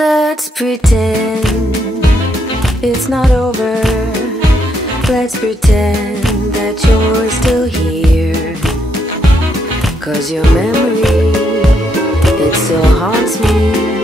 Let's pretend it's not over. Let's pretend that you're still here. Cause your memory, it still haunts me.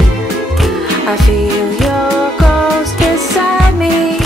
I feel your ghost beside me.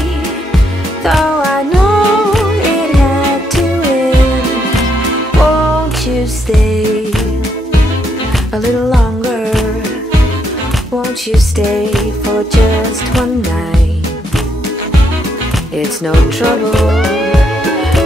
Though I know it had to end. Won't you stay a little longer? Won't you stay for just one night? It's no trouble,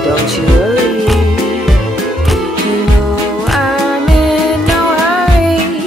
don't you worry. You know I'm in no hurry.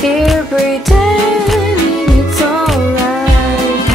Here pretending it's alright.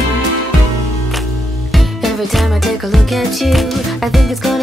Every time I take a look at you, I think it's gonna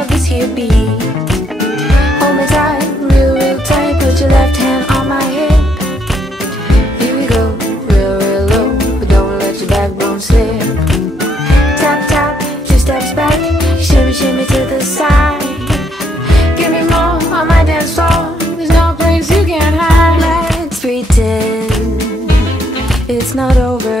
not over.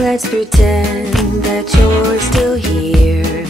Let's pretend that you're still here.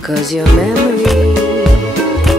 Cause your memory,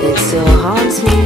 it still haunts me.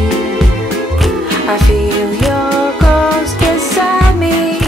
I feel your ghost beside me.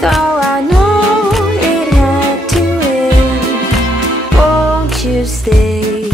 Though I know it had to end. Won't you stay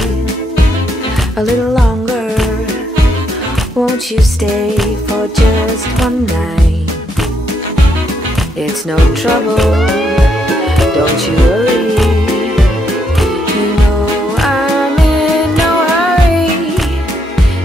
a little longer? Won't you stay for just one night? It's no trouble, don't you worry. You know I'm in no hurry.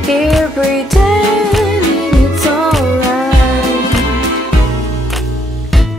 Here pretending it's alright.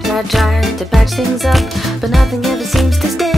I tried to patch things up, but nothing ever seems to stick.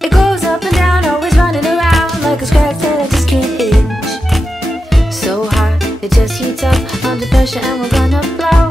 It goes up and down, always running around like a scratch that I just can't itch. So hot, it just heats up under pressure, and we're gonna blow.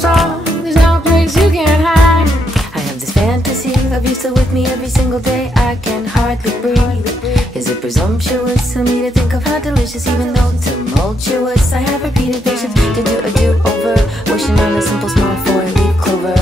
There's no place you can hide. I have this fantasy of you still with me every single day, I can hardly breathe. Is it presumptuous of me to think of how delicious, even though tumultuous? I have repeated patience to do a do-over, wishing on a simple small four-leaf clover.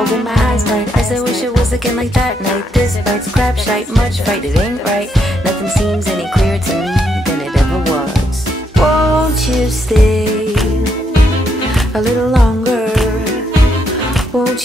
Open my eyes tight, as I wish it was again like that night. This fight's crap shite, much fight, it ain't right. Nothing seems any clearer to me than it ever was. Won't you stay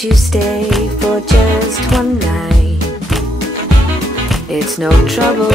You stay for just one night? It's no trouble,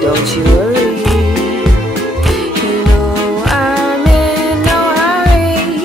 don't you worry. You know I'm in no hurry.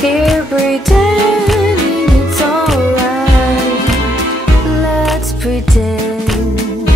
Here pretending it's alright. Let's pretend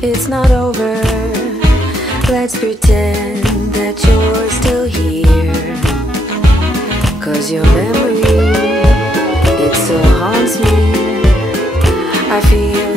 it's not over. Let's pretend that you're still here. Cause your memory me. I feel.